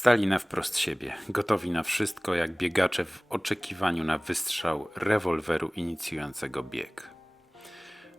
Stali na wprost siebie, gotowi na wszystko, jak biegacze w oczekiwaniu na wystrzał rewolweru inicjującego bieg.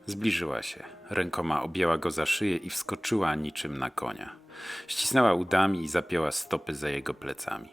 Zbliżyła się, rękoma objęła go za szyję i wskoczyła niczym na konia. Ścisnęła udami i zapięła stopy za jego plecami.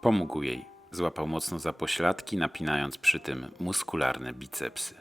Pomógł jej, złapał mocno za pośladki, napinając przy tym muskularne bicepsy.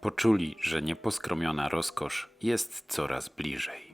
Poczuli, że nieposkromiona rozkosz jest coraz bliżej.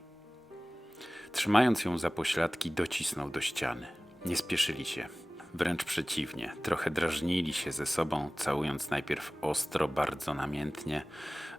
Trzymając ją za pośladki, docisnął do ściany. Nie spieszyli się. Wręcz przeciwnie, trochę drażnili się ze sobą, całując najpierw ostro, bardzo namiętnie,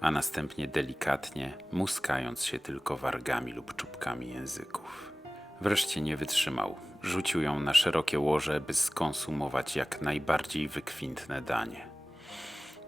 a następnie delikatnie, muskając się tylko wargami lub czubkami języków. Wreszcie nie wytrzymał. Rzucił ją na szerokie łoże, by skonsumować jak najbardziej wykwintne danie.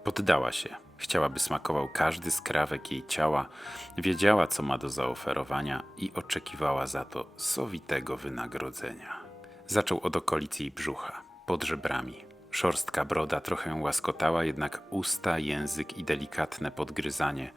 Poddała się. Chciała, by smakował każdy skrawek jej ciała, wiedziała, co ma do zaoferowania i oczekiwała za to sowitego wynagrodzenia. Zaczął od okolic jej brzucha, pod żebrami. Szorstka broda trochę łaskotała, jednak usta, język i delikatne podgryzanie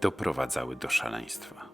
doprowadzały do szaleństwa.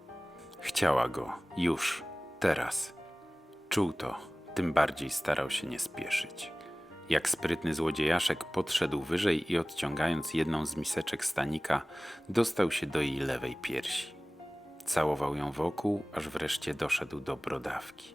Chciała go już, teraz. Czuł to, tym bardziej starał się nie spieszyć. Jak sprytny złodziejaszek podszedł wyżej i odciągając jedną z miseczek stanika, dostał się do jej lewej piersi. Całował ją wokół, aż wreszcie doszedł do brodawki,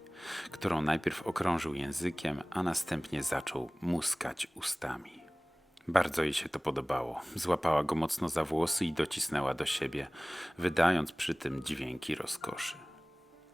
którą najpierw okrążył językiem, a następnie zaczął muskać ustami. Bardzo jej się to podobało. Złapała go mocno za włosy i docisnęła do siebie, wydając przy tym dźwięki rozkoszy.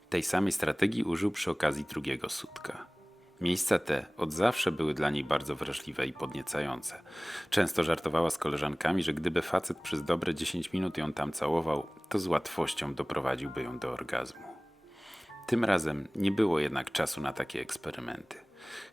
Tej samej strategii użył przy okazji drugiego sutka. Miejsca te od zawsze były dla niej bardzo wrażliwe i podniecające. Często żartowała z koleżankami, że gdyby facet przez dobre 10 minut ją tam całował, to z łatwością doprowadziłby ją do orgazmu. Tym razem nie było jednak czasu na takie eksperymenty.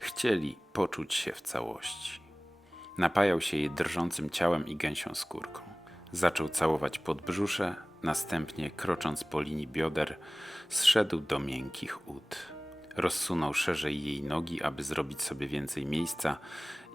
Chcieli poczuć się w całości. Napajał się jej drżącym ciałem i gęsią skórką. Zaczął całować pod brzusze, następnie krocząc po linii bioder, zszedł do miękkich ud. Rozsunął szerzej jej nogi, aby zrobić sobie więcej miejsca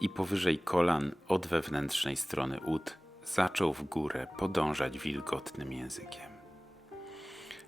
i powyżej kolan od wewnętrznej strony ud zaczął w górę podążać wilgotnym językiem.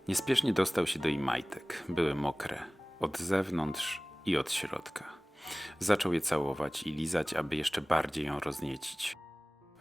Niespiesznie dostał się do jej majtek. Były mokre od zewnątrz i od środka. Zaczął je całować i lizać, aby jeszcze bardziej ją rozniecić.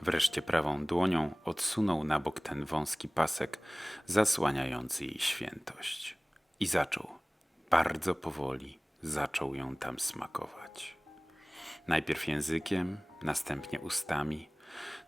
Wreszcie prawą dłonią odsunął na bok ten wąski pasek zasłaniający jej świętość. I zaczął, bardzo powoli, zaczął ją tam smakować. Najpierw językiem, następnie ustami,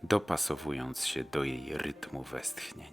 dopasowując się do jej rytmu westchnień.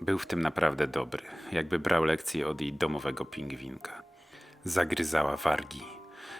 Był w tym naprawdę dobry, jakby brał lekcję od jej domowego pingwinka. Zagryzała wargi.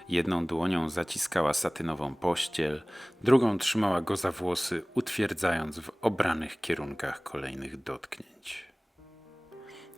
Jedną dłonią zaciskała satynową pościel, drugą trzymała go za włosy, utwierdzając w obranych kierunkach kolejnych dotknięć.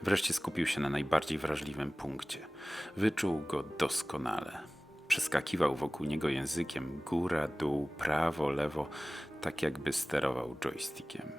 Wreszcie skupił się na najbardziej wrażliwym punkcie. Wyczuł go doskonale. Przeskakiwał wokół niego językiem góra, dół, prawo, lewo, tak jakby sterował joystickiem.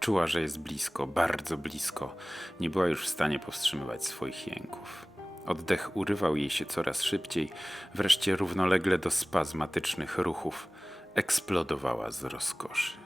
Czuła, że jest blisko, bardzo blisko. Nie była już w stanie powstrzymywać swoich jęków. Oddech urywał jej się coraz szybciej, wreszcie równolegle do spazmatycznych ruchów eksplodowała z rozkoszy.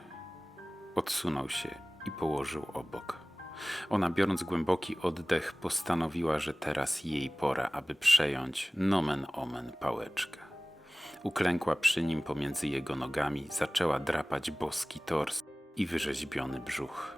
Odsunął się i położył obok. Ona, biorąc głęboki oddech, postanowiła, że teraz jej pora, aby przejąć nomen omen pałeczkę. Uklękła przy nim pomiędzy jego nogami, zaczęła drapać boski tors i wyrzeźbiony brzuch.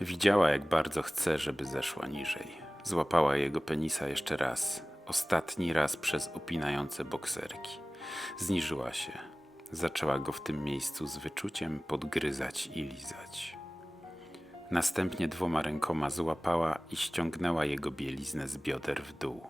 Widziała, jak bardzo chce, żeby zeszła niżej. Złapała jego penisa jeszcze raz, ostatni raz przez opinające bokserki. Zniżyła się. Zaczęła go w tym miejscu z wyczuciem podgryzać i lizać. Następnie dwoma rękoma złapała i ściągnęła jego bieliznę z bioder w dół.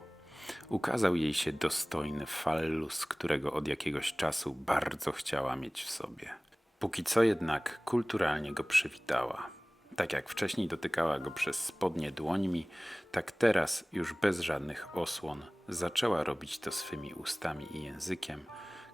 Ukazał jej się dostojny fallus, którego od jakiegoś czasu bardzo chciała mieć w sobie. Póki co jednak kulturalnie go przywitała. Tak jak wcześniej dotykała go przez spodnie dłońmi, tak teraz już bez żadnych osłon zaczęła robić to swymi ustami i językiem,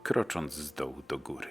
krocząc z dołu do góry.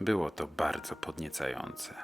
Było to bardzo podniecające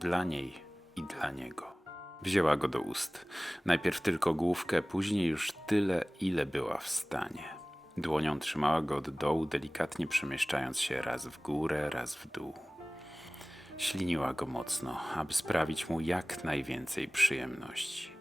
dla niej i dla niego. Wzięła go do ust. Najpierw tylko główkę, później już tyle, ile była w stanie. Dłonią trzymała go od dołu, delikatnie przemieszczając się raz w górę, raz w dół. Śliniła go mocno, aby sprawić mu jak najwięcej przyjemności.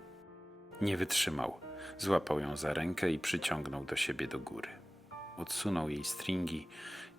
Nie wytrzymał. Złapał ją za rękę i przyciągnął do siebie do góry. Odsunął jej stringi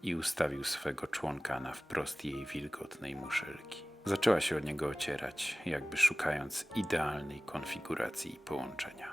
i ustawił swego członka na wprost jej wilgotnej muszelki. Zaczęła się o niego ocierać, jakby szukając idealnej konfiguracji i połączenia.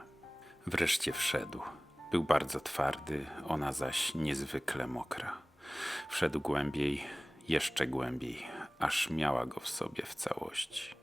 Wreszcie wszedł. Był bardzo twardy, ona zaś niezwykle mokra. Wszedł głębiej, jeszcze głębiej, aż miała go w sobie w całości.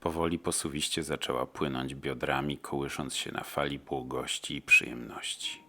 Powoli posuwiście zaczęła płynąć biodrami, kołysząc się na fali błogości i przyjemności.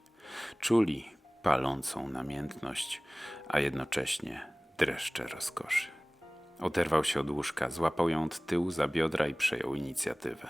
Czuli palącą namiętność, a jednocześnie dreszcze rozkoszy. Oderwał się od łóżka, złapał ją od tyłu za biodra i przejął inicjatywę.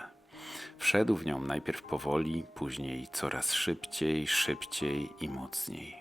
Wszedł w nią najpierw powoli, później coraz szybciej, szybciej i mocniej.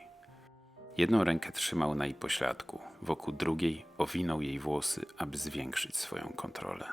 Jedną rękę trzymał na jej pośladku, wokół drugiej owinął jej włosy, aby zwiększyć swoją kontrolę.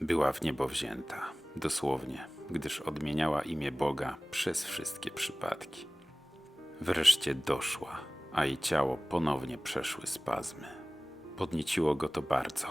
Była w niebo wzięta, dosłownie, gdyż odmieniała imię Boga przez wszystkie przypadki. Wreszcie doszła, a jej ciało ponownie przeszły spazmy. Podnieciło go to bardzo.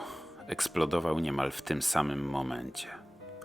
Eksplodował niemal w tym samym momencie.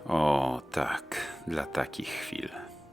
O, tak, dla takich chwil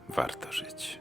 warto żyć.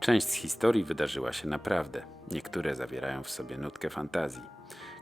Część z historii wydarzyła się naprawdę. Niektóre zawierają w sobie nutkę fantazji.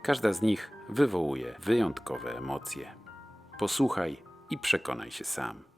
Każda z nich wywołuje wyjątkowe emocje. Posłuchaj i przekonaj się sam.